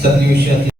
создающие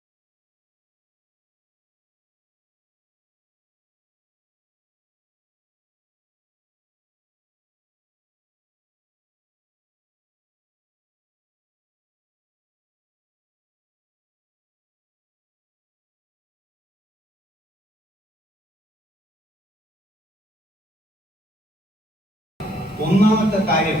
ഒന്നാമത്തെ കാര്യം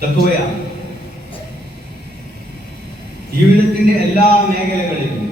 തത്വയാണ് ജീവിതത്തിന്റെ എല്ലാ മേഖലകളിലും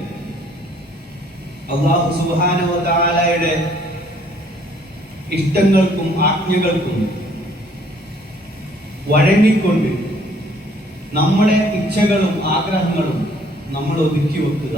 അള്ളാഹു സുബാനവതാലയുടെ ഇഷ്ടങ്ങൾക്കും ആജ്ഞകൾക്കും വഴങ്ങിക്കൊണ്ട് നമ്മുടെ ഇച്ഛകളും ആഗ്രഹങ്ങളും നമ്മൾ ഒതുക്കി വെക്കുക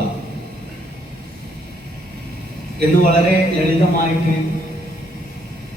എന്ന് വളരെ ലളിതമായിട്ട്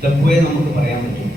തത്വയെ നമുക്ക് പറയാൻ പറ്റും.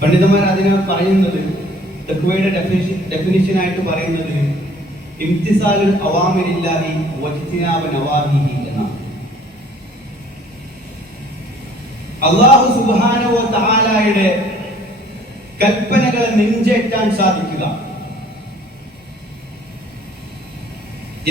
പണ്ഡിതന്മാർ അതിനെ പറയുന്നത് തക്വയുടെ ഡെഫിനിഷൻ ഡെഫിനിഷനായിട്ട് പറയുന്നത് ഇംതിസാലുൽ അവാമിലില്ലാഹി വജ്തിനാബ നവാഹിഹി എന്നാണ്. അള്ളാഹു സുബാനോ താലായുടെ കൽപ്പനകളെ നെഞ്ചേറ്റാൻ സാധിക്കുക.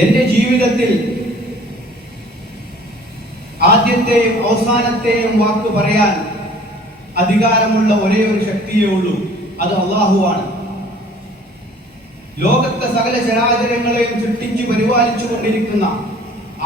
എന്റെ ജീവിതത്തിൽ ആദ്യത്തെയും അവസാനത്തെയും വാക്ക് പറയാൻ അധികാരമുള്ള ഒരേ ഒരു ശക്തിയേ ഉള്ളൂ. അത് അള്ളാഹുവാണ് ലോകത്തെ സകല ചരാചരങ്ങളെയും സൃഷ്ടിച്ച് പരിപാലിച്ചു കൊണ്ടിരിക്കുന്ന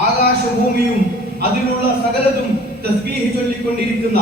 ആകാശഭൂമിയും അതിലുള്ള സകലതും തസ്ബീഹ് ചൊല്ലിക്കൊണ്ടിരിക്കുന്ന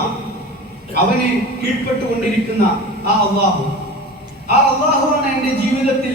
അവനെ കീഴ്പ്പെട്ടുകൊണ്ടിരിക്കുന്ന ആ അള്ളാഹു ആ അള്ളാഹുവാണ് എന്റെ ജീവിതത്തിൽ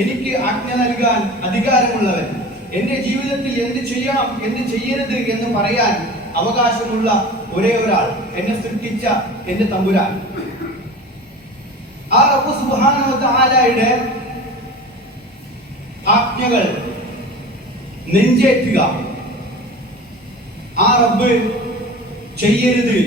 എനിക്ക് ആജ്ഞ നൽകാൻ അധികാരമുള്ളവൻ. എന്റെ ജീവിതത്തിൽ എന്ത് ചെയ്യണം എന്ത് ചെയ്യരുത് എന്ന് പറയാൻ അവകാശമുള്ള ഒരേ ഒരാൾ എന്നെ സൃഷ്ടിച്ച എന്റെ തമ്പുരാൻ. ആ റബ്ബ് തആലയുടെ ആജ്ഞകൾ നെഞ്ചേറ്റുക. ആ റബ്ബ് ചെയ്യരുത്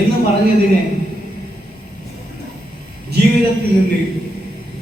എന്ന് പറഞ്ഞതിനെ ജീവിതത്തിൽ നിന്ന്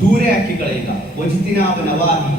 ദൂരെയാക്കി കളയുക. വജിത്തിനാവ് നവാഹി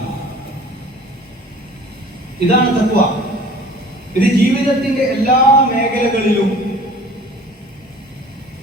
ഇതാണ് തത്വ ഇത് ജീവിതത്തിന്റെ എല്ലാ മേഖലകളിലും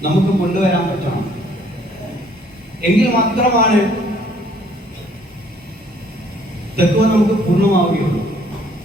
നമുക്ക് കൊണ്ടുവരാൻ പറ്റണം. എങ്കിൽ മാത്രമാണ് തെക്കുവ നമുക്ക് പൂർണമാവുകയുള്ളൂ.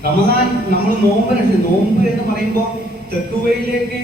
റമദാൻ നമ്മൾ നോമ്പനുസരിച്ച് നോമ്പ് എന്ന് പറയുമ്പോൾ തെക്കുവയിലേക്ക്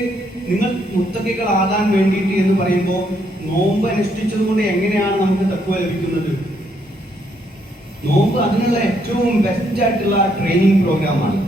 നിങ്ങൾ മുത്തക്കികളാകാൻ വേണ്ടിയിട്ട് എന്ന് പറയുമ്പോൾ നോമ്പ് അനുഷ്ഠിച്ചത് കൊണ്ട് എങ്ങനെയാണ് നമുക്ക് തെക്കുവ ലഭിക്കുന്നത്? നോമ്പ് അതിനുള്ള ഏറ്റവും ബെസ്റ്റ് ആയിട്ടുള്ള ട്രെയിനിങ് പ്രോഗ്രാമാണ്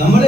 നമ്മൾ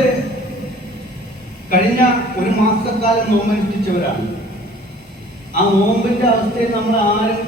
കഴിഞ്ഞ ഒരു മാസക്കാലം നോമ്പ് അനുഷ്ഠിച്ചവരാണ്. ആ നോമ്പിന്റെ അവസ്ഥയിൽ നമ്മൾ ആരും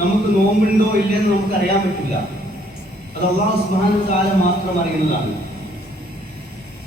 നമുക്ക് നോമ്പുണ്ടോ ഇല്ലെന്ന് നമുക്ക് അറിയാൻ പറ്റില്ല. അത് അള്ളാഹു സുബാന കാലം മാത്രം അറിയുന്നതാണ്.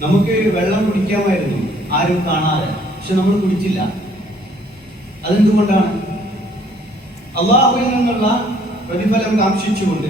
നമുക്ക് വെള്ളം കുടിക്കാമായിരുന്നു ആരും കാണാതെ. പക്ഷെ നമ്മൾ കുടിച്ചില്ല. അതെന്തുകൊണ്ടാണ്? അള്ളാഹുവിൽ നിന്നുള്ള പ്രതിഫലം കാക്ഷിച്ചുകൊണ്ട്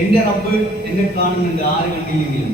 എന്റെ റബ്ബ് എന്നെ കാണുന്നുണ്ട്. ആര് കണ്ടില്ലെങ്കിലും.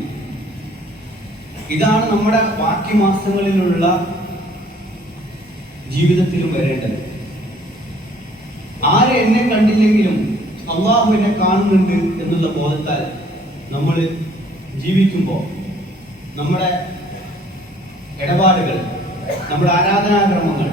ഇതാണ് നമ്മുടെ ബാക്കി മാസങ്ങളിലുള്ള ജീവിതത്തിലും വരേണ്ടത്. ആര് എന്നെ കണ്ടില്ലെങ്കിലും അള്ളാഹു എന്നെ കാണുന്നുണ്ട് എന്നുള്ള ബോധത്താൽ നമ്മൾ ജീവിക്കുമ്പോൾ നമ്മുടെ ഇടപാടുകൾ നമ്മുടെ ആരാധനാക്രമങ്ങൾ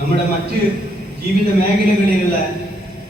നമ്മുടെ മറ്റ് ജീവിത മേഖലകളിലുള്ള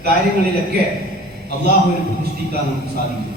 കാര്യങ്ങളിലൊക്കെ അള്ളാഹുവിനെ പ്രതിഷ്ഠിക്കാൻ നമുക്ക് സാധിക്കും.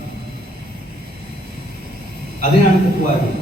അതിനാണ് തത്വാരം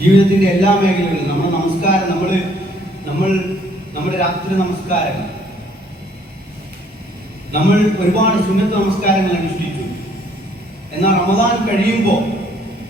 ജീവിതത്തിന്റെ എല്ലാ മേഖലകളിലും നമ്മുടെ നമസ്കാരം നമ്മൾ നമ്മൾ നമ്മുടെ രാത്രി നമസ്കാരം നമ്മൾ ഒരുപാട് സുന്നത്ത് നമസ്കാരങ്ങൾ അനുഷ്ഠിച്ചു. എന്നാൽ റമദാൻ കഴിയുമ്പോൾ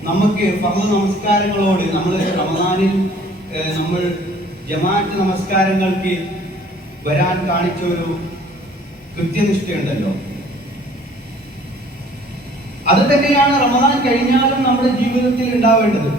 നമുക്ക് ഫർദ് നമസ്കാരങ്ങളോട് നമ്മൾ റമദാനിൽ നമ്മൾ ജമാഅത്ത് നമസ്കാരങ്ങൾക്ക് വരാൻ കാണിച്ച ഒരു കൃത്യനിഷ്ഠയുണ്ടല്ലോ. അത് തന്നെയാണ് റമദാൻ കഴിഞ്ഞാലും നമ്മുടെ ജീവിതത്തിൽ ഉണ്ടാവേണ്ടത്.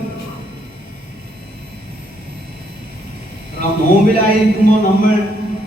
നോമ്പിലായിരിക്കുമ്പോൾ നമ്മൾ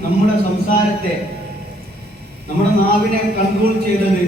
നമ്മുടെ സംസാരത്തെ നമ്മുടെ നാവിനെ കൺട്രോൾ ചെയ്തത്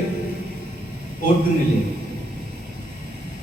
ഓർക്കുന്നില്ലേ?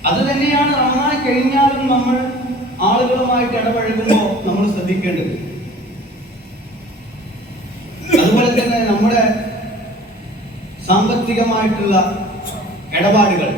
അത് തന്നെയാണ് റമദാൻ കഴിഞ്ഞാലും നമ്മൾ ആളുകളുമായിട്ട് ഇടപഴകുമ്പോൾ ശ്രദ്ധിക്കേണ്ടത്. അതുപോലെ തന്നെ നമ്മുടെ സാമ്പത്തികമായിട്ടുള്ള ഇടപാടുകൾ.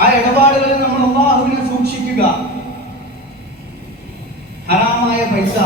ആ ഇടപാടുകളിൽ നമ്മൾ അള്ളാഹുവിനെ സൂക്ഷിക്കുക. ഹറാമായ പൈസ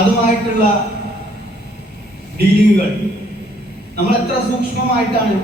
അതുമായിട്ടുള്ള ഡീലിങ്ങുകൾ. നമ്മൾ എത്ര സൂക്ഷ്മമായിട്ടാണ്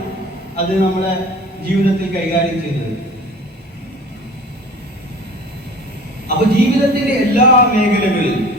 അത് നമ്മുടെ ജീവിതത്തിൽ കൈകാര്യം ചെയ്തത് അപ്പൊ ജീവിതത്തിന്റെ എല്ലാ മേഖലകളിൽ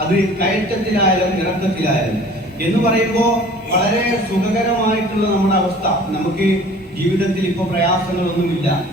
അത് കയറ്റത്തിലായാലും ഇറക്കത്തിലായാലും എന്ന് പറയുമ്പോൾ വളരെ സുഖകരമായിട്ടുള്ള നമ്മുടെ അവസ്ഥ. നമുക്ക് ജീവിതത്തിൽ ഇപ്പോൾ പ്രയാസങ്ങളൊന്നുമില്ല.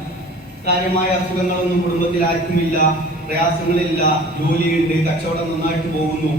കാര്യമായ അസുഖങ്ങളൊന്നും കുടുംബത്തിൽ ആർക്കുമില്ല. പ്രയാസങ്ങളില്ല. ജോലിയുണ്ട്. കച്ചവടം നന്നായിട്ട് പോകുന്നു.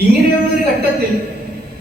ഇങ്ങനെയുള്ള ഒരു ഘട്ടത്തിൽ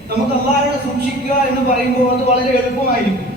നമുക്ക് അള്ളാഹിനെ സൂക്ഷിക്കുക എന്ന് പറയുമ്പോൾ അത് വളരെ എളുപ്പമായിരിക്കും.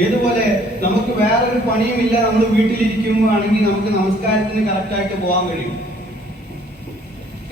ഏതുപോലെ നമുക്ക് വേറൊരു പണിയുമില്ല നമ്മൾ വീട്ടിലിരിക്കുമ്പോഴാണെങ്കിൽ നമുക്ക് നമസ്കാരത്തിന് കറക്റ്റായിട്ട് പോകാൻ കഴിയും.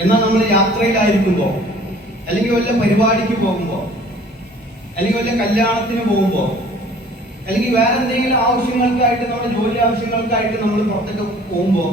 എന്നാൽ നമ്മൾ യാത്രയിലായിരിക്കുമ്പോൾ അല്ലെങ്കിൽ വല്ല പരിപാടിക്ക് പോകുമ്പോൾ അല്ലെങ്കിൽ വല്ല കല്യാണത്തിന് പോകുമ്പോൾ അല്ലെങ്കിൽ വേറെ എന്തെങ്കിലും ആവശ്യങ്ങൾക്കായിട്ട് നമ്മുടെ ജോലി ആവശ്യങ്ങൾക്കായിട്ട് നമ്മൾ പുറത്തൊക്കെ പോകുമ്പോൾ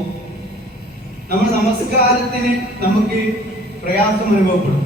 നമ്മൾ നമസ്കാരത്തിന് നമുക്ക് പ്രയാസം അനുഭവപ്പെടും.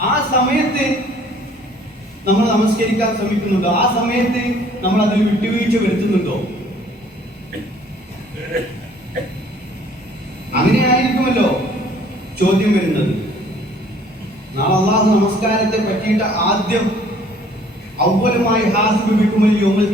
ആ സമയത്ത് നമ്മൾ നമസ്കരിക്കാൻ ശ്രമിക്കുന്നുണ്ട്. ആ സമയത്ത് നമ്മൾ അതിൽ വിട്ടുവീഴ്ച വരുത്തുന്നുണ്ടോ? അങ്ങനെ ആയിരിക്കുമല്ലോ ചോദ്യം വരുന്നത്. നാളെ അള്ളാഹു നമസ്കാരത്തെ പറ്റിയിട്ട് ആദ്യം ഔവലമായി ഹാസിബ് ബിക്കുമൽ യോമൽ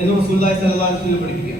എന്ന് റസൂലുള്ളാഹി സ്വല്ലല്ലാഹു അലൈഹി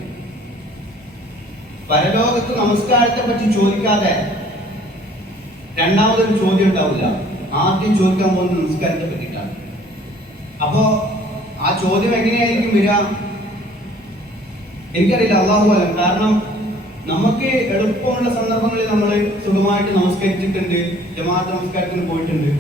പരലോകത്ത് നമസ്കാരത്തെ പറ്റി ചോദിക്കാതെ രണ്ടാമതൊരു ചോദ്യം ഉണ്ടാവില്ല. ആദ്യം ചോദിക്കാൻ പോകുന്ന നമസ്കാരത്തെ പറ്റിയിട്ടാണ്. അപ്പോ ആ ചോദ്യം എങ്ങനെയായിരിക്കും വരിക? എനിക്കറിയില്ല അള്ളാഹു അലം. കാരണം നമുക്ക് എളുപ്പമുള്ള സന്ദർഭങ്ങളിൽ നമ്മൾ സുഖമായിട്ട് നമസ്കരിച്ചിട്ടുണ്ട് ജമാഅത്ത് നമസ്കാരത്തിന് പോയിട്ടുണ്ട്.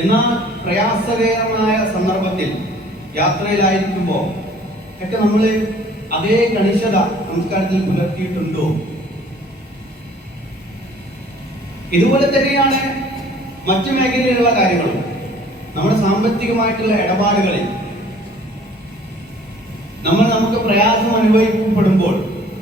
എന്നാൽ പ്രയാസകരമായ സന്ദർഭത്തിൽ യാത്രയിലായിരിക്കുമ്പോൾ ഒക്കെ നമ്മൾ അതേ കണിശത സംസ്കാരത്തിൽ പുലർത്തിയിട്ടുണ്ടോ? ഇതുപോലെ തന്നെയാണ് മറ്റു മേഖലയിലുള്ള കാര്യങ്ങളും. നമ്മുടെ സാമ്പത്തികമായിട്ടുള്ള ഇടപാടുകളിൽ നമ്മൾ നമുക്ക് പ്രയാസം അനുഭവിക്കപ്പെടുമ്പോൾ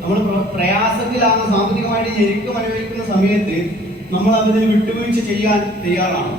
നമ്മൾ പ്രയാസത്തിലാകുന്ന സാമ്പത്തികമായിട്ട് ഞെരുക്കം അനുഭവിക്കുന്ന സമയത്ത് നമ്മൾ അതിന് വിട്ടുവീഴ്ച ചെയ്യാൻ തയ്യാറാണ്.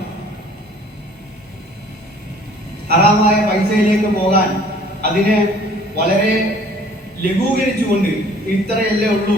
ഹറാമായ പൈസയിലേക്ക് പോകാൻ അതിനെ വളരെ ലഘൂകരിച്ചുകൊണ്ട് ഇത്രയല്ലേ ഉള്ളൂ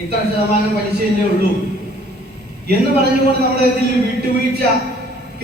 ഇത്ര ശതമാനം പലിശയല്ലേ ഉള്ളൂ എന്ന് പറഞ്ഞുകൊണ്ട് നമ്മൾ ഇതിൽ വിട്ടുവീഴ്ചക്ക്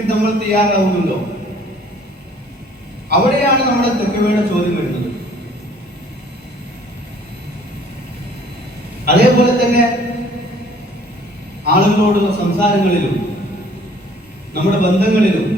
നമ്മൾ തയ്യാറാവുന്നുണ്ടോ? അവിടെയാണ് നമ്മുടെ തെക്കവയുടെ ചോദ്യം വരുന്നത്. അതേപോലെ തന്നെ ആളുകളോടുള്ള സംസാരങ്ങളിലും നമ്മുടെ ബന്ധങ്ങളിലും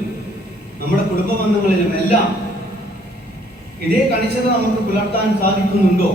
നമ്മുടെ കുടുംബ ബന്ധങ്ങളിലും എല്ലാം ഇതേ കണിശത നമുക്ക് പുലർത്താൻ സാധിക്കുന്നുണ്ടോ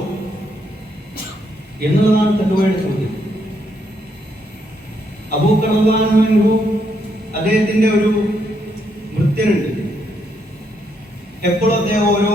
എന്നുള്ളതാണ് തെക്കുവയുടെ ചോദ്യം. അബൂക്കറു അദ്ദേഹത്തിന്റെ ഒരു വൃത്യനുണ്ട് എപ്പോഴും അദ്ദേഹം ഓരോ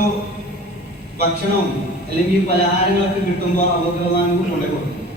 ഭക്ഷണവും അല്ലെങ്കിൽ പലഹാരങ്ങളൊക്കെ കിട്ടുമ്പോൾ അബൂക്കറു കൊണ്ടു കൊടുക്കും.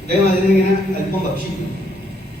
അദ്ദേഹം അതിനിങ്ങനെ അല്പം ഭക്ഷിക്കും.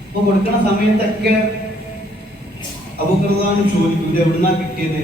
അപ്പൊ കൊടുക്കുന്ന സമയത്തൊക്കെ അബൂക്കർദാൻ ചോദിക്കും ഇത് എവിടുന്നാ കിട്ടിയത്?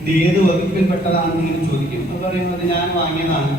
ഇത് ഏത് വകുപ്പിൽപ്പെട്ടതാണെന്ന് ഇങ്ങനെ ചോദിക്കും. അപ്പൊ പറയും അത് ഞാൻ വാങ്ങിയതാണ്.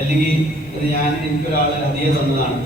അല്ലെങ്കിൽ അത് ഞാൻ എനിക്കൊരാൾ അതിയെ തന്നതാണ്.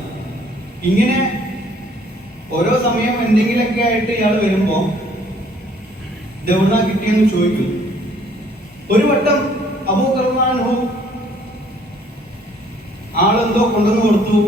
ഇങ്ങനെ ഓരോ സമയം എന്തെങ്കിലുമൊക്കെ ആയിട്ട് ഇയാൾ വരുമ്പോ ഇത് എവിടുന്നാ കിട്ടിയെന്ന് ചോദിക്കും. ഒരു വട്ടം അബൂക്കർമാനു ആളെന്തോ കൊണ്ടുവന്ന് കൊടുത്തു.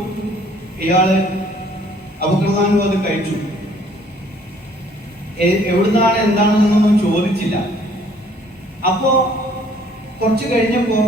ഇയാൾ അബൂക്കർമാനു അത് കഴിച്ചു. എവിടുന്നാണ് എന്താണെന്നൊന്നും ചോദിച്ചില്ല. അപ്പോ കുറച്ച് കഴിഞ്ഞപ്പോ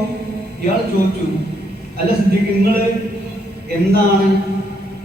ഇയാൾ ചോദിച്ചു അല്ല സിദ്ദീഖ് നിങ്ങൾ എന്താണ്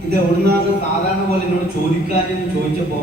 ഇത് എവിടുന്നാണ് സാധാരണ പോലെ എന്നോട് ചോദിക്കാനെന്ന് ചോദിച്ചപ്പോ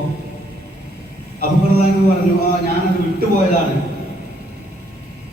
അബുപ്രധാനം പറഞ്ഞു ആ ഞാനത് വിട്ടുപോയതാണ്.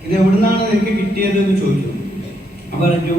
ഇത് എവിടുന്നാണ് എനിക്ക് കിട്ടിയത്? എന്ന് ചോദിച്ചു. അപ്പൊ പറഞ്ഞു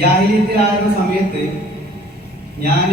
ജാഹിലിയത്തിലായിരുന്ന സമയത്ത് ഞാൻ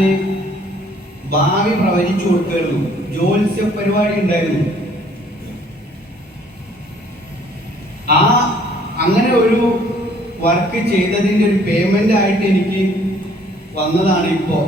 ഭാവി പ്രവചിച്ചു കൊടുക്കായിരുന്നു ജ്യോത്സ്യ പരിപാടി ഉണ്ടായിരുന്നു. ആ അങ്ങനെ ഒരു വർക്ക് ചെയ്തതിന്റെ ഒരു പേയ്മെന്റ് ആയിട്ട് എനിക്ക് വന്നതാണ് ഇപ്പോ.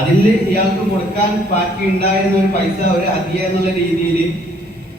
അതിൽ ഇയാൾക്ക് കൊടുക്കാൻ ബാക്കി ഉണ്ടായിരുന്ന ഒരു പൈസ ഒരു അധിക എന്നുള്ള രീതിയിൽ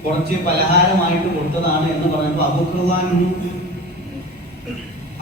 കുറച്ച് പലഹാരമായിട്ട് കൊടുത്തതാണ് എന്ന് പറഞ്ഞപ്പോൾ അബുഖുർവാനും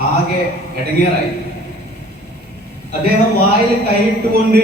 ആകെ ഇടങ്ങേറായി അദ്ദേഹം വായിൽ കൈയിട്ടുകൊണ്ട്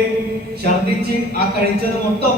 ഛർദിച്ച് ആ കഴിച്ചത് മൊത്തം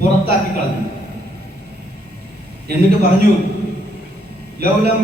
പുറത്താക്കി കളഞ്ഞു. എന്നിട്ട് പറഞ്ഞു ലൗലം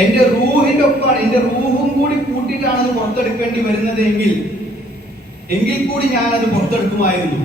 എന്റെ റൂഹിന്റെ ഒപ്പമാണ് എന്റെ റൂഹും കൂടി കൂട്ടിയിട്ടാണ് അത് പുറത്തെടുക്കേണ്ടി വരുന്നത് എങ്കിൽ എങ്കിൽ കൂടി ഞാൻ അത് പുറത്തെടുക്കുമായിരുന്നു.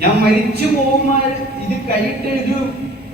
ഞാൻ മരിച്ചു പോകുമ്പോൾ ഇത് കൈയിട്ട് ഇത്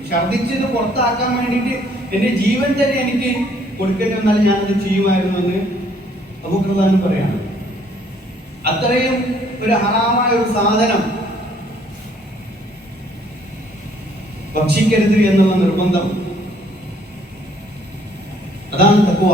ഛർദിച്ച് ഇത് പുറത്താക്കാൻ വേണ്ടിയിട്ട് എന്റെ ജീവൻ തന്നെ എനിക്ക് കൊടുക്കേണ്ടി വന്നാൽ ഞാനത് ചെയ്യുമായിരുന്നു എന്ന് അബൂബക്കർ പറയാണ്. അത്രയും ഒരു ഹറാമായ ഒരു സാധനം ഭക്ഷിക്കരുത് എന്നുള്ള നിർബന്ധം. അതാണ് തക്കുവ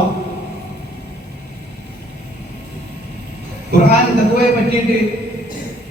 ഖുർആൻ തക്കുവയെ പറ്റിയിട്ട്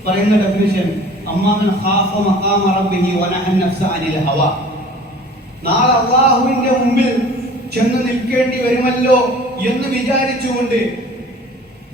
പറയുന്ന ഡെഫിനിഷൻ അമ്മാമൻ ഖാഫ മഖാമ റബ്ബിഹി വനഹൻ നഫ്സ അനിൽ ഹവ. നാളെ അള്ളാഹുവിന്റെ മുമ്പിൽ ചെന്ന് നിൽക്കേണ്ടി വരുമല്ലോ എന്ന് വിചാരിച്ചുകൊണ്ട്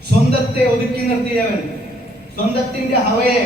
സ്വന്തത്തെ ഒതുക്കി നിർത്തിയവൻ സ്വന്തത്തിന്റെ ഹവയെ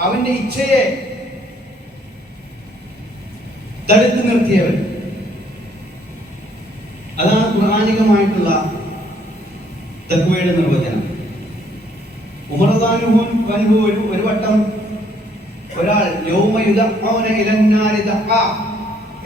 അവന്റെ ഇച്ഛയെ തടുത്തു നിർത്തിയവൻ. അതാണ് ഖുർആാനികമായിട്ടുള്ള തക്വയുടെ നിർവചനം. ഉമർദാനുഹുൻ വൻഹു ഒരു ഒരു വട്ടം ഒരാൾ യൗമ യുദഅൗന ഇലന്നാരി ദഅ.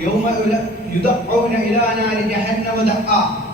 യൗമ യുല- യുദഅൗന ഇലാ നാരി ജഹന്നമ ദഅ.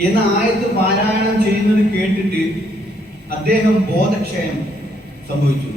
എന്ന ആയത്ത് പാരായണം ചെയ്യുന്നത് കേട്ടിട്ട് അദ്ദേഹം ബോധക്ഷയം സംഭവിച്ചു.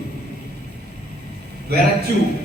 വിറച്ചു.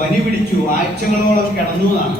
പനി പിടിച്ചു ആഴ്ചകളോളം കിടന്നു എന്നാണ്.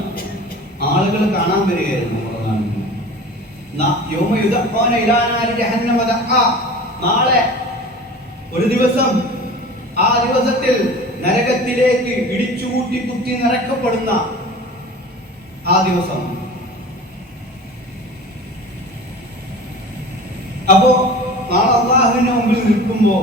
ആളുകൾ കാണാൻ വരികയായിരുന്നു നാളെ ഒരു ദിവസം ആ ദിവസത്തിൽ നരകത്തിലേക്ക് ഇടിച്ചുകൂട്ടി കുത്തി നിറക്കപ്പെടുന്ന ആ ദിവസം. അപ്പോ നാളെ അള്ളാഹുവിന്റെ മുമ്പിൽ നിൽക്കുമ്പോ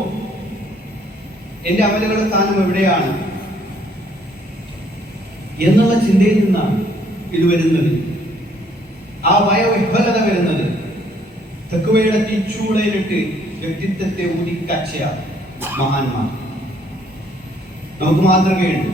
എന്റെ അമലുകളുടെ സ്ഥാനം എവിടെയാണ്? എന്നുള്ള ചിന്തയിൽ നിന്നാണ് ഇത് വരുന്നത്. ആ വയവിഫലത വരുന്നത്. തെക്കുവയുടെ തീച്ചൂളയിലിട്ട് വ്യക്തിത്വത്തെ ഊതിക്കച്ച മഹാന്മാർ. നമുക്ക് മാതൃകയുണ്ട്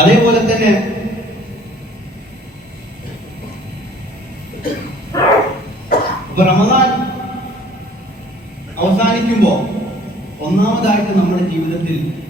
അതേപോലെ തന്നെ ഇപ്പൊ റമദാൻ ഒന്നാമതായിട്ട് നമ്മുടെ ജീവിതത്തിൽ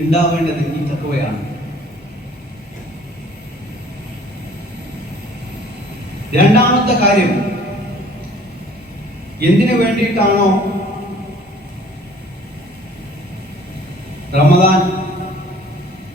ഉണ്ടാവേണ്ടത് ഈ തക്കവയാണ്. രണ്ടാമത്തെ കാര്യം എന്തിനു വേണ്ടിയിട്ടാണോ റമദാൻ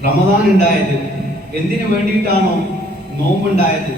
റമദാൻ ഉണ്ടായത്? എന്തിനു വേണ്ടിയിട്ടാണോ നോമ്പുണ്ടായത്?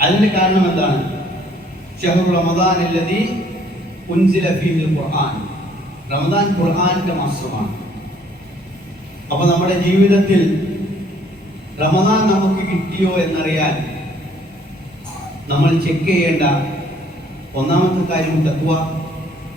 അതിന്റെ കാരണം എന്താണ്? ഷഹർ റമദാൻ ഉൻസില ഫീൽ ഖുർആൻ. റമദാൻ ഖുർആാനിന്റെ മാസമാണ് അപ്പോൾ നമ്മുടെ ജീവിതത്തിൽ റമദാൻ നമുക്ക് കിട്ടിയോ എന്നറിയാൻ നമ്മൾ ചെക്ക് ചെയ്യേണ്ട ഒന്നാമത്തെ കാര്യം തത്വ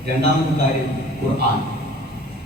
രണ്ടാമത്തെ കാര്യം ഖുർആൻ.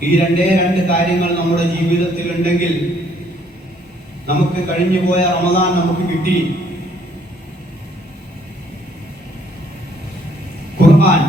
ഈ രണ്ടേ രണ്ട് കാര്യങ്ങൾ നമ്മുടെ ജീവിതത്തിൽ ഉണ്ടെങ്കിൽ നമുക്ക് കഴിഞ്ഞു പോയ റമദാൻ നമുക്ക് കിട്ടി. ഖുർആൻ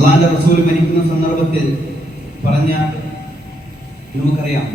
അള്ളാന്റെ റസൂൽ മരിക്കുന്ന സന്ദർഭത്തിൽ പറഞ്ഞ നമുക്കറിയാം.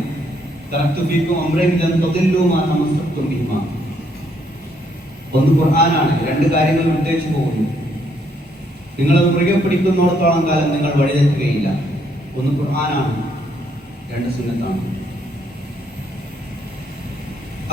ഒന്ന് ഖുർആനാണ് രണ്ട് കാര്യങ്ങൾ നിർദ്ദേശിച്ചു പോകുന്നു. നിങ്ങളത് മുറുകെ പിടിക്കുന്നിടത്തോളം കാലം നിങ്ങൾ വഴിതെറ്റുകയില്ല. ഒന്ന് ഖുർആനാണ് രണ്ട് സുന്നത്താണ്.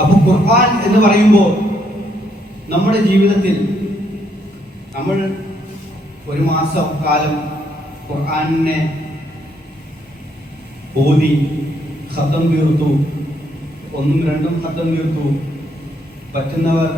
അപ്പൊ ഖുർആൻ എന്ന് പറയുമ്പോൾ നമ്മുടെ ജീവിതത്തിൽ നമ്മൾ ഒരു മാസം കാലം ഖുർആനെ ഓതി ശബ്ദം തീർത്തു ഒന്നും രണ്ടും ശബ്ദം തീർത്തു പറ്റുന്നവർ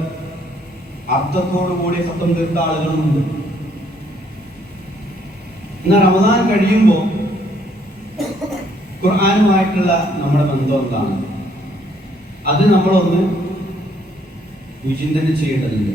അർത്ഥത്തോടുകൂടി ശബ്ദം തീർത്ത ആളുകളുമുണ്ട്. എന്നാൽ റമദാൻ കഴിയുമ്പോൾ ഖുർആാനുമായിട്ടുള്ള നമ്മുടെ ബന്ധം എന്താണ്? അത് നമ്മളൊന്ന് വിചിന്തനം ചെയ്യേണ്ടതുണ്ട്.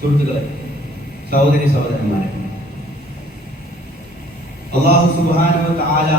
സുഹൃത്തുക്കളെ സഹോദരി സഹോദരന്മാരെ അള്ളാഹു സുബാനവ താല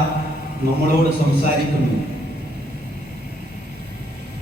നമ്മളോട് സംസാരിക്കുന്നു.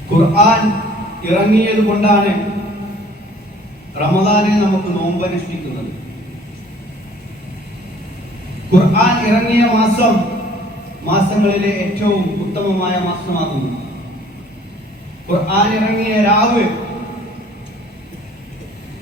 ഖുർആൻ ഇറങ്ങിയത് കൊണ്ടാണ് റമദാനെ നമുക്ക് നോമ്പ് അനുഷ്ഠിക്കുന്നത് ഖുർആൻ ഇറങ്ങിയ മാസം മാസങ്ങളിലെ ഏറ്റവും ഉത്തമമായ മാസമാകുന്നു. ഖുർആൻ ഇറങ്ങിയ രാവ്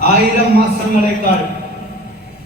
ആയിരം മാസങ്ങളെക്കാൾ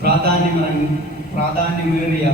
പ്രാധാന്യമിറങ്ങി പ്രാധാന്യമേറിയ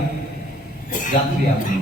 രാത്രിയാണ്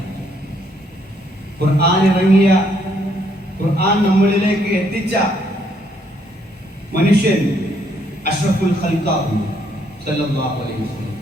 ഖുർആൻ ഇറങ്ങിയ ഖുർആൻ നമ്മളിലേക്ക് എത്തിച്ച മനുഷ്യൻ അഷ്റഫുൽ ഖൽക്കാകുന്നു സല്ലല്ലാഹു അലൈഹി വസല്ലം.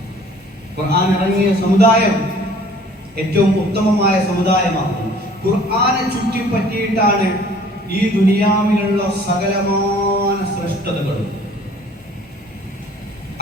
ഖുർആൻ ഇറങ്ങിയ സമുദായം ഏറ്റവും ഉത്തമമായ സമുദായമാകുന്നു ഖുർആനെ ചുറ്റിപ്പറ്റിയിട്ടാണ് ഈ ദുനിയാവിലുള്ള സകലമാന ശ്രേഷ്ഠതകളും.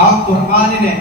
ആ ഖുർആനിനെ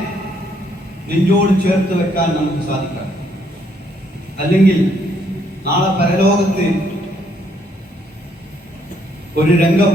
നെഞ്ചോട് ചേർത്ത് വെക്കാൻ നമുക്ക് സാധിക്കണം അല്ലെങ്കിൽ നാളെ പരലോകത്ത് ഒരു രംഗം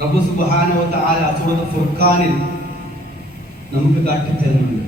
റബ്ബു സുബ്ഹാനഹു വ തആല സൂറത്ത് ഫുർഖാനിൽ നമുക്ക് കാട്ടിത്തരുന്നുണ്ട്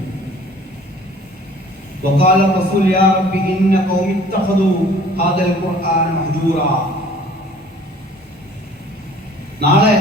وقال الرسول يا رب إن قوم اتخذوا هذا القرآن مهجورا നാളെ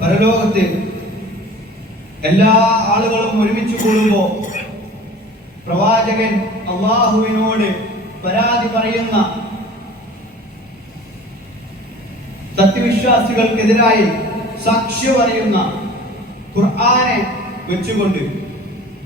പരലോകത്ത് എല്ലാ ആളുകളും ഒരുമിച്ച് കൂടുമ്പോ പ്രവാചകൻ അള്ളാഹുവിനോട് പരാതി പറയുന്ന സത്യവിശ്വാസികൾക്കെതിരായി സാക്ഷ്യ പറയുന്ന ഖുർആനെ വെച്ചുകൊണ്ട്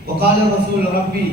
വഖാല റസൂൽ റബ്ബി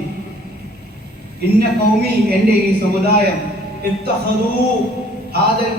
ഇന്ന കൗമി എന്റെ ഈ സമുദായം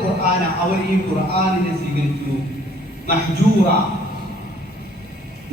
ഖുർആന അവർ ഈ ഖുർആനിനെ സ്വീകരിച്ചു. മഹ്ജൂറ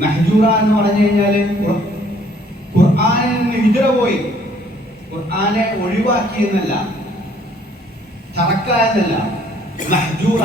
മഹ്ജൂറ എന്ന് പറഞ്ഞു കഴിഞ്ഞാൽ ഖുർആാനിൽ ഖുർആനിൽ നിന്ന് ഹിജറ പോയി. ഖുർആാനെ ഒഴിവാക്കി എന്നല്ല തറക്ക എന്നല്ല മഹജൂറ.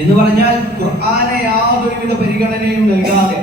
എന്ന് പറഞ്ഞാൽ ഖുർആാനെ യാതൊരുവിധ പരിഗണനയും നൽകാതെ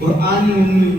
ഖുർആാനിൽ നിന്ന്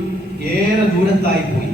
ഏറെ ദൂരത്തായി പോയി.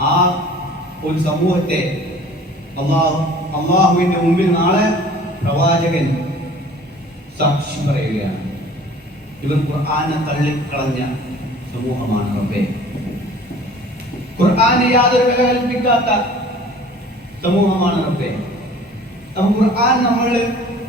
ആ ഒരു സമൂഹത്തെ അള്ളാഹു അള്ളാഹുവിന്റെ മുമ്പിൽ നാളെ പ്രവാചകൻ സാക്ഷി പറയുകയാണ്. ഇവർ ഖുർആാനെ തള്ളിക്കളഞ്ഞ സമൂഹമാണ് റബ്ബേ. ഖുർആാനെ യാതൊരു വില കൽപ്പിക്കാത്ത സമൂഹമാണ് റബ്ബേ. ഖുർആൻ നമ്മൾ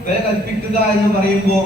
വില കൽപ്പിക്കുക എന്ന് പറയുമ്പോൾ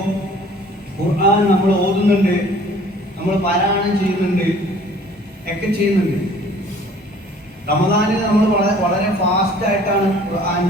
ഖുർആൻ നമ്മൾ ഓതുന്നുണ്ട് നമ്മൾ പാരായണം ചെയ്യുന്നുണ്ട് ഒക്കെ ചെയ്യുന്നുണ്ട്. റമദാനിൽ നമ്മൾ വളരെ വളരെ ഫാസ്റ്റ് ആയിട്ടാണ് ഖുർആൻ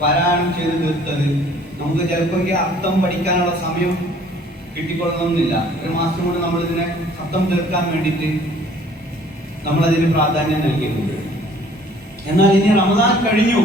പാരായണം ചെയ്ത് തീർത്തത്. നമുക്ക് ചിലപ്പോൾ അർത്ഥം പഠിക്കാനുള്ള സമയം കിട്ടിക്കൊള്ളണമെന്നില്ല ഒരു മാസം കൊണ്ട് നമ്മൾ ഇതിനെ അർത്ഥം തീർക്കാൻ വേണ്ടിയിട്ട് നമ്മൾ അതിന് പ്രാധാന്യം നൽകിയിട്ടുണ്ട്. എന്നാൽ ഇനി റമദാൻ കഴിഞ്ഞു.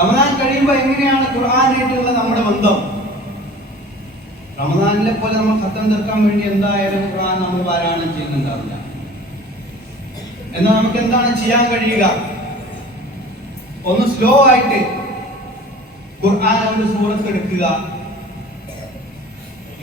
റമദാൻ കഴിയുമ്പോൾ എങ്ങനെയാണ് ഖുർആാനായിട്ടുള്ള നമ്മുടെ ബന്ധം? റമദാനിലെ പോലെ നമ്മൾ സത്യം തീർക്കാൻ വേണ്ടി എന്തായാലും ഖുർആൻ നമ്മൾ പാരായണം ചെയ്യുന്നുണ്ടാവില്ല. എന്നാൽ നമുക്ക് എന്താണ് ചെയ്യാൻ കഴിയുക? ഒന്ന് സ്ലോ ആയിട്ട് ഖുർആൻ സൂറത്ത് എടുക്കുക.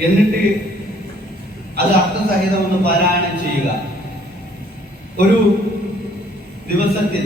എന്നിട്ട് അത് അർത്ഥസഹിതം ഒന്ന് പാരായണം ചെയ്യുക. ഒരു ദിവസത്തിൽ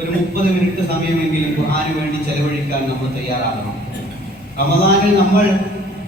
ഒരു മുപ്പത് മിനിറ്റ് സമയമെങ്കിലും ഖുർആന് വേണ്ടി ചെലവഴിക്കാൻ നമ്മൾ തയ്യാറാകണം. റമദാനിൽ നമ്മൾ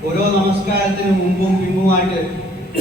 ഓരോ നമസ്കാരത്തിന് മുമ്പും പിമ്പുമായിട്ട്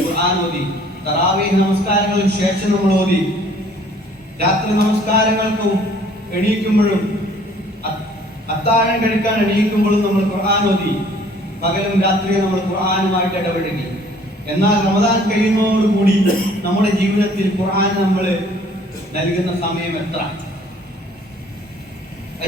ഖുർആൻ ഓതി തറാവീഹ് നമസ്കാരങ്ങൾക്ക് ശേഷം നമ്മൾ ഓതി രാത്രി നമസ്കാരങ്ങൾക്കും എണീക്കുമ്പോഴും അത്താഴം കഴിക്കാൻ എണീക്കുമ്പോഴും നമ്മൾ ഖുർആൻ ഓതി. പകലും രാത്രിയും നമ്മൾ ഖുർആനുമായിട്ട് ഇടപെടുകി. എന്നാൽ റമദാൻ കഴിയുന്നതോടുകൂടി നമ്മുടെ ജീവിതത്തിൽ ഖുർആൻ നമ്മൾ നൽകുന്ന സമയം എത്ര?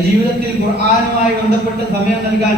ജീവിതത്തിൽ ഖുർആനുമായി ബന്ധപ്പെട്ട് സമയം നൽകാൻ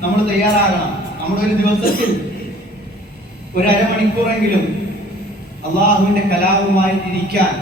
നമ്മൾ തയ്യാറാകണം. നമ്മുടെ ഒരു ദിവസത്തിൽ ഒരു അള്ളാഹുവിന്റെ കലാപമായി ഇരിക്കാൻ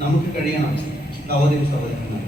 നമുക്ക് കഴിയണം. സഹോദരി സഹോദരന്മാർ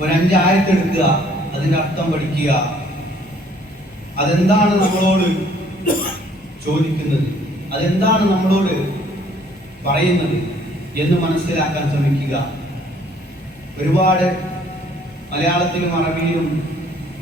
ഒരു അഞ്ചായത്തെടുക്കുക അതിന്റെ അർത്ഥം പഠിക്കുക. അതെന്താണ് നമ്മളോട് ചോദിക്കുന്നത്? അതെന്താണ് നമ്മളോട് പറയുന്നത് എന്ന് മനസ്സിലാക്കാൻ ശ്രമിക്കുക. ഒരുപാട് മലയാളത്തിലും അറബിയിലും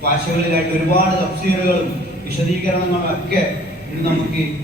ഭാഷകളിലായിട്ട് ഒരുപാട് തഫ്സീറുകളും വിശദീകരണങ്ങളും ഒക്കെ ഇന്ന് നമുക്ക്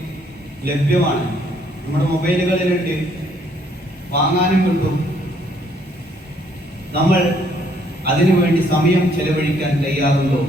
ലഭ്യമാണ്. നമ്മുടെ മൊബൈലുകളിലുണ്ട്. വാങ്ങാനും കിട്ടും. നമ്മൾ അതിനുവേണ്ടി സമയം ചെലവഴിക്കാൻ തയ്യാറുണ്ടോ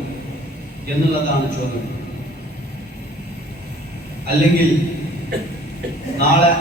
എന്നുള്ളതാണ് ചോദ്യം. അല്ലെങ്കിൽ നാളെ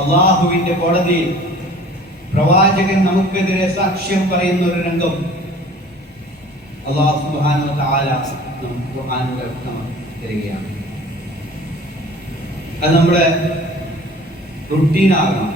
അള്ളാഹുവിന്റെ കോടതിയിൽ പ്രവാചകൻ നമുക്കെതിരെ സാക്ഷ്യം പറയുന്ന ഒരു രംഗം അള്ളാഹു തരികയാണ്. അത് നമ്മുടെ റുട്ടീനാകണം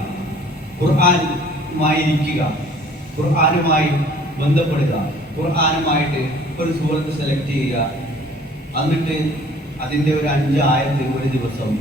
ഖുർആനുമായി ഇരിക്കുക ഖുർആനുമായി ബന്ധപ്പെടുക. ഖുർആാനുമായിട്ട് ഒരു സൂറത്ത് സെലക്ട് ചെയ്യുക. എന്നിട്ട് അതിന്റെ ഒരു അഞ്ച് ആയത്ത് ഒരു ദിവസം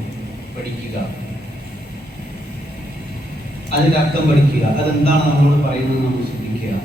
പഠിക്കുക. അതിന്റെ അർത്ഥം പഠിക്കുക. അതെന്താണ് നമ്മളോട് പറയുന്നത് നമ്മൾ ശ്രദ്ധിക്കുക.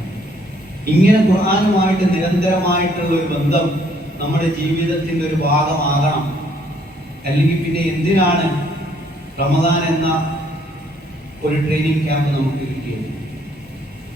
ഇങ്ങനെ ഖുർആാനുമായിട്ട് നിരന്തരമായിട്ടുള്ള ഒരു ബന്ധം നമ്മുടെ ജീവിതത്തിന്റെ ഒരു ഭാഗമാകണം. അല്ലെങ്കിൽ പിന്നെ എന്തിനാണ് റമദാൻ എന്ന ഒരു ട്രെയിനിങ് ക്യാമ്പ് നമുക്ക്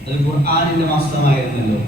അത് ഖുർആാനിന്റെ മാസമായിരുന്നല്ലോ.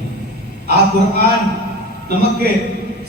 ആ ഖുർആൻ നമുക്ക്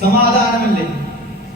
സമാധാനമല്ലേ?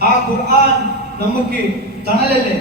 ആ ഖുർആൻ നമുക്ക് തണലല്ലേ?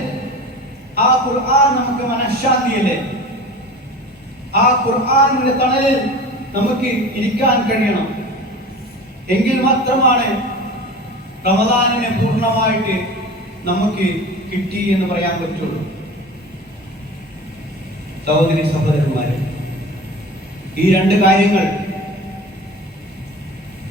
ആ ഖുർആൻ നമുക്ക് മനഃശാന്തിയല്ലേ? ആ ഖുർആാനിന്റെ തണലിൽ നമുക്ക് ഇരിക്കാൻ കഴിയണം. എങ്കിൽ മാത്രമാണ് റമദാനിനെ പൂർണമായിട്ട് നമുക്ക് കിട്ടി എന്ന് പറയാൻ പറ്റുള്ളൂ. സഹോദരി സഹോദരന്മാരെ ഈ രണ്ട് കാര്യങ്ങൾ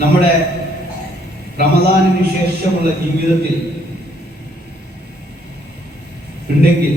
നമ്മുടെ റമദാനിന് ശേഷമുള്ള ജീവിതത്തിൽ ഉണ്ടെങ്കിൽ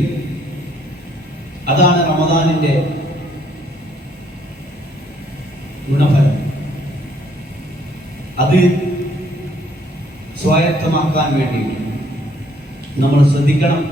അതാണ് റമദാനിന്റെ ഗുണഫലം. അത് സ്വായത്തമാക്കാൻ വേണ്ടി നമ്മൾ ശ്രദ്ധിക്കണം.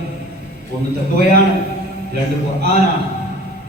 ഒന്ന് തക്കവയാണ് രണ്ട് ഖുർആനാണ്.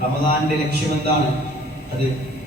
റമദാനിന്റെ ലക്ഷ്യം എന്താണ്? അത്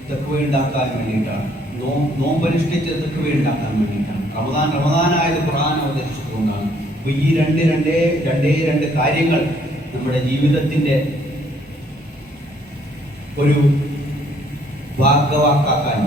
തെക്കുവയുണ്ടാക്കാൻ വേണ്ടിയിട്ടാണ്. നോ നോമ്പനുഷ്ഠിച്ച് തെക്കുവയുണ്ടാക്കാൻ വേണ്ടിയിട്ടാണ്. റമദാൻ റമദാനായത് ഖുർആൻ അവതരിച്ചതുകൊണ്ടാണ് അപ്പൊ ഈ രണ്ട് രണ്ടേ രണ്ടേ രണ്ട് കാര്യങ്ങൾ നമ്മുടെ ജീവിതത്തിന്റെ ഒരു ഭാഗവാക്കാക്കാൻ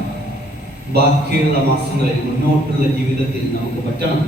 ബാക്കിയുള്ള മാസങ്ങളിൽ മുന്നോട്ടുള്ള ജീവിതത്തിൽ നമുക്ക് പറ്റണം.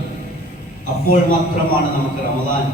അപ്പോൾ മാത്രമാണ് നമുക്ക് റമദാൻ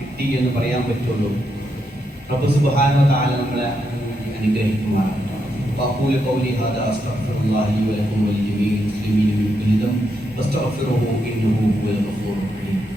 കിട്ടി എന്ന് പറയാൻ പറ്റുള്ളൂ. റബ്ബ് സുബ്ഹാനഹു വ തആല നമ്മളെ അനുഗ്രഹിക്കുമാറാകട്ടെ وأقول قولي هذا أستغفر الله لي ولكم ولجميع المسلمين من كل ذنب فاستغفروه إنه هو الغفور الرحيم